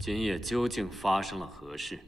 今夜究竟发生了何事？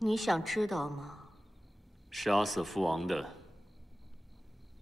你想知道吗？杀死父王的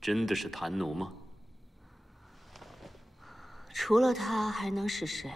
真的是谭奴吗？除了他，还能是谁？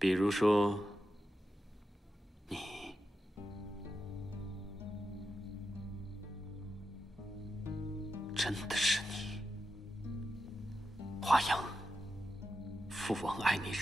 比如说，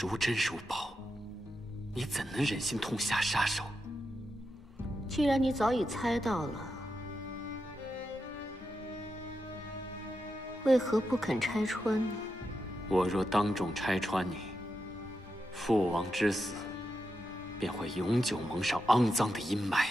如珍如宝，你怎能忍心痛下杀手？既然你早已猜到了，为何不肯拆穿呢？我若当众拆穿你，父王之死便会永久蒙上肮脏的阴霾。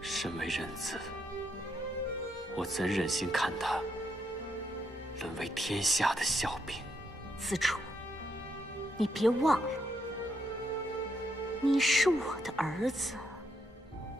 身为人子，我怎忍心看他沦为天下的笑柄？子楚，你别忘了，你是我的儿子，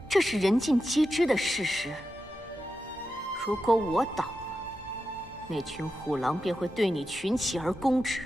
这是人尽皆知的事实。如果我倒了，那群虎狼便会对你群起而攻之，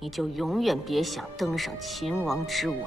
你就永远别想登上秦王之位。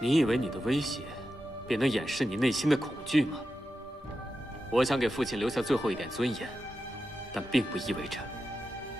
你以为你的威胁便能掩饰你内心的恐惧吗？我想给父亲留下最后一点尊严，但并不意味着。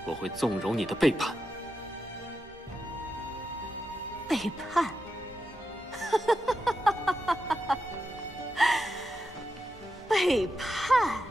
我会纵容你的背叛。背叛？背叛？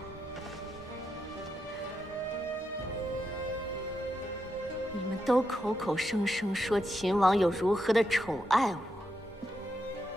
你们都口口声声说秦王有如何的宠爱我，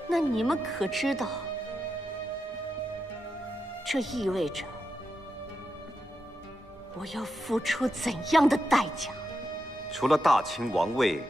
那你们可知道，这意味着？我要付出怎样的代价？除了大清王位，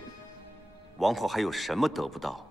王后还有什么得不到？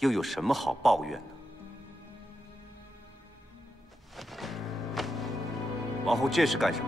又有什么好抱怨的？王后这是干什么？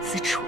子楚，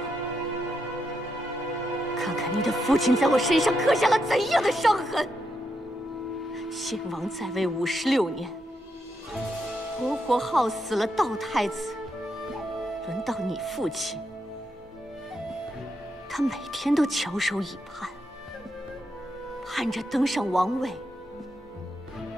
看看你的父亲在我身上刻下了怎样的伤痕！先王在位五十六年，活活耗死了道太子。轮到你父亲，他每天都翘首以盼，盼着登上王位。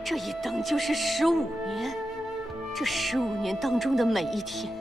这一等就是十五年，这十五年当中的每一天，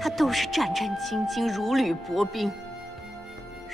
他都是战战兢兢，如履薄冰。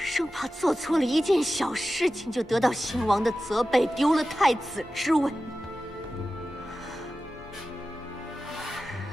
生怕做错了一件小事情，就得到先王的责备，丢了太子之位。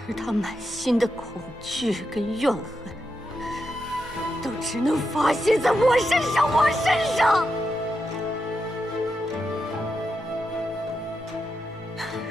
而他满心的恐惧跟怨恨，都只能发泄在我身上，我身上。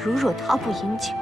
如若他不饮酒，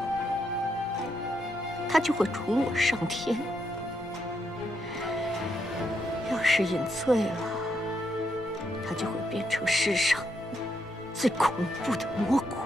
他就会宠我上天。是饮醉了，他就会变成世上最恐怖的魔鬼。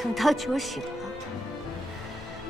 等他酒醒了，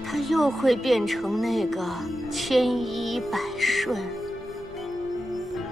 他又会变成那个千依百顺、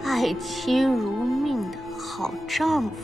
爱妻如命的好丈夫。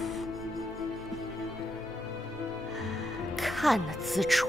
看那子楚，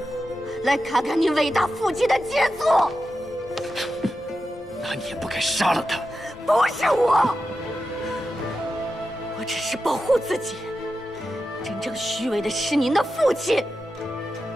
来看看你伟大父亲的杰作。杀了他。不是我，我只是保护自己。真正虚伪的是您的父亲。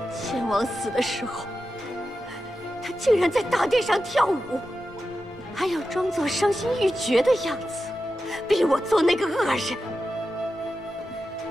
先王死的时候，他竟然在大殿上跳舞，还要装作伤心欲绝的样子，逼我做那个恶人。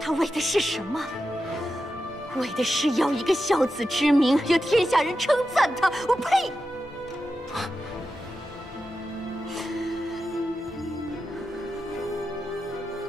他为的是什么？为的是要一个孝子之名，要天下人称赞他。我呸！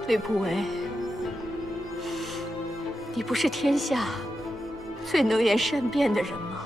吕不韦，你不是天下最能言善辩的人吗？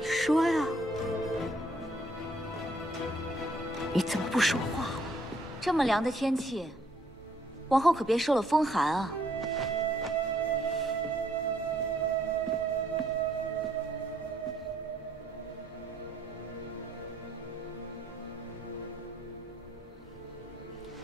你说呀，你怎么不说话了？这么凉的天气，王后可别受了风寒啊。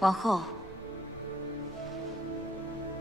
王后，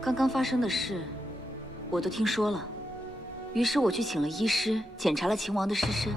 刚刚发生的事，我都听说了。于是我去请了医师，检查了秦王的尸身。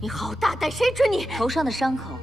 你好大胆！谁准你？头上的伤口，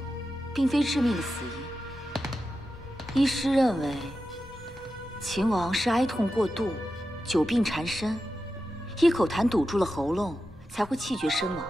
并非致命的死因。医师认为，秦王是哀痛过度，久病缠身，一口痰堵住了喉咙，才会气绝身亡。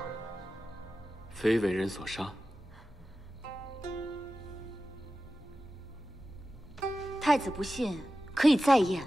非为人所杀。太子不信，可以再验。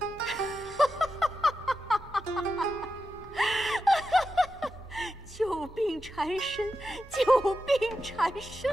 久病缠身，久病缠身，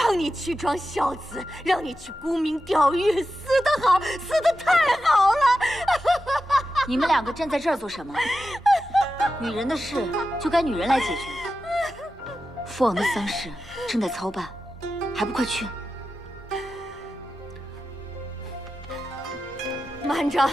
让你去装孝子，让你去沽名钓誉，死得好，死得太好了！你们两个站在这儿做什么？女人的事就该女人来解决。父王的丧事正在操办，还不快去！慢着！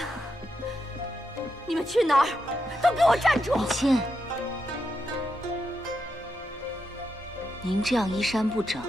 你们去哪儿？都给我站住！母亲，您这样衣衫不整，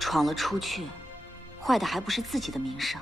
闯了出去，坏的还不是自己的名声？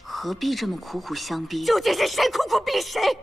何必这么苦苦相逼？究竟是谁苦苦逼谁？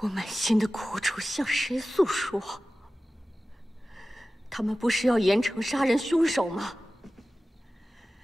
我满心的苦楚向谁诉说？他们不是要严惩杀人凶手吗？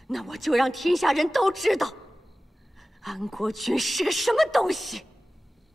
那我就让天下人都知道，安国君是个什么东西。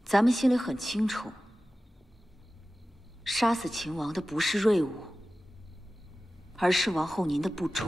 咱们心里很清楚，杀死秦王的不是瑞武，而是王后您的不忠。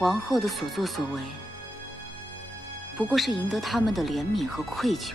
王后的所作所为，不过是赢得他们的怜悯和愧疚。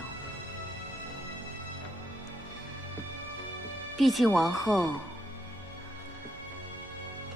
毕竟王后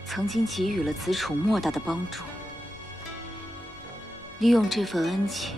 曾经给予了子楚莫大的帮助，利用这份恩情，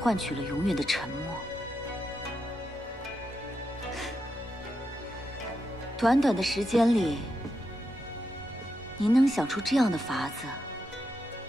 换取了永远的沉默。短短的时间里，您能想出这样的法子，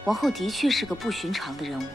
王后的确是个不寻常的人物。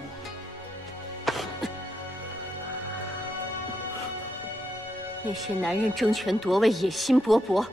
那些男人争权夺位，野心勃勃，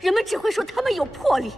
人们只会说他们有魄力；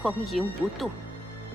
荒淫无度，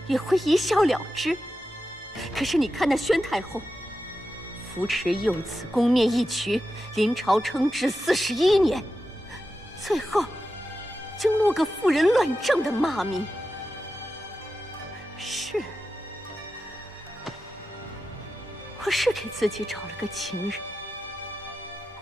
也会一笑了之。可是你看那宣太后，扶持幼子，攻灭义渠，临朝称制四十一年，最后竟落个妇人乱政的骂名。是，我是给自己找了个情人。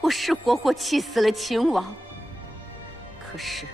我是活活气死了秦王，可是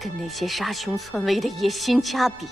跟那些杀兄篡位的野心家比，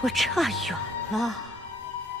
我差远了。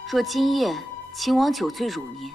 若今夜秦王酒醉辱您，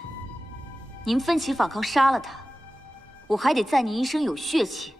您奋起反抗杀了他，我还得赞您一生有血气。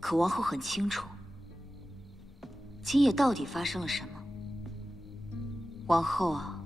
可王后很清楚，今夜到底发生了什么。王后啊！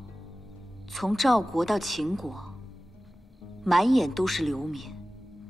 从赵国到秦国，满眼都是流民，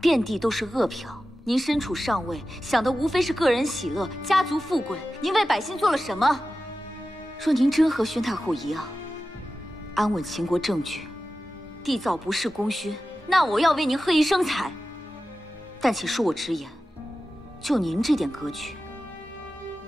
遍地都是饿殍。您身处上位，想的无非是个人喜乐、家族富贵。您为百姓做了什么？若您真和宣太后一样，安稳秦国政局，缔造不世功勋，那我要为您喝一声彩。但请恕我直言，就您这点格局，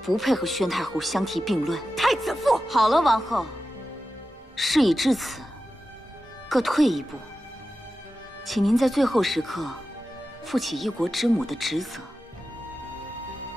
不配和宣太后相提并论。太子父，好了，王后。事已至此，各退一步。请您在最后时刻，负起一国之母的职责，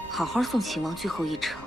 好好送秦王最后一程。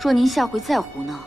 若您下回再胡闹，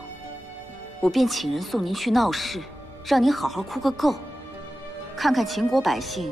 我便请人送您去闹市，让您好好哭个够，看看秦国百姓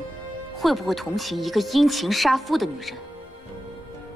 会不会同情一个因情杀夫的女人。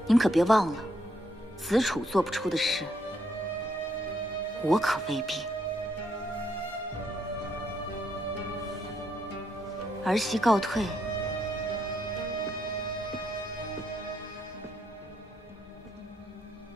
您可别忘了，子楚做不出的事，我可未必。儿媳告退。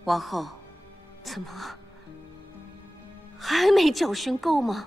王后，怎么还没教训够吗？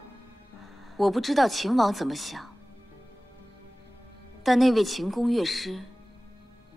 我不知道秦王怎么想，但那位秦宫乐师，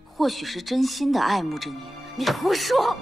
或许是真心的爱慕着你。你胡说！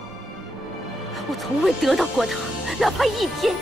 我从未得到过他，哪怕一天，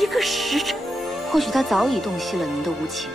一个时辰。或许他早已洞悉了您的无情，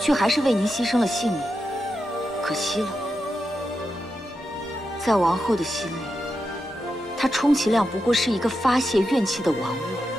却还是为您牺牲了性命，可惜了。在王后的心里，他充其量不过是一个发泄怨气的玩物。